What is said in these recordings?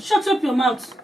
Shut up your mouth.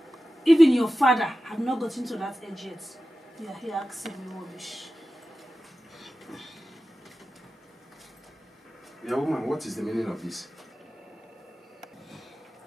Even your father have not gotten to that age yet. You are here asking me rubbish. Yeah, woman, what is the meaning of this?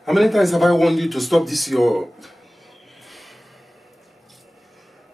How many times have I warned you to stop this your...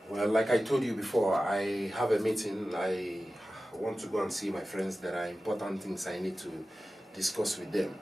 Well, like I told you before, I have a meeting. I want to go and see my friends. There are important things I need to discuss with them.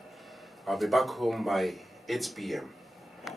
I'll be back home by 8 p.m.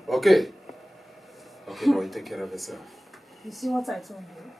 Okay? Okay, boy, take care of yourself. You see what I told you?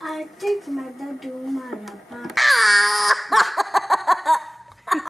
I think my dad will marry Papa.